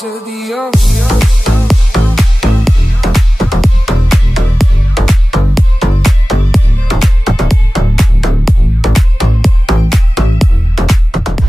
to the ocean.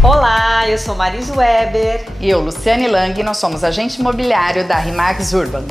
Olá, eu sou Maris Weber. E eu, Luciane Lang, nós somos agente imobiliário da Rimax Urban.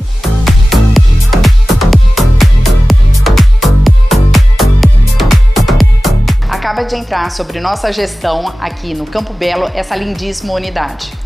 Acaba de entrar sobre nossa gestão aqui no Campo Belo essa lindíssima unidade.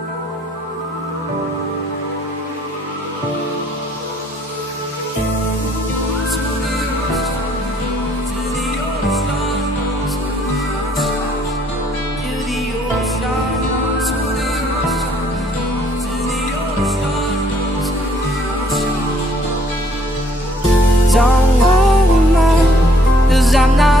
Cause I'm not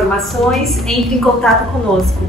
informações, entre em contato conosco.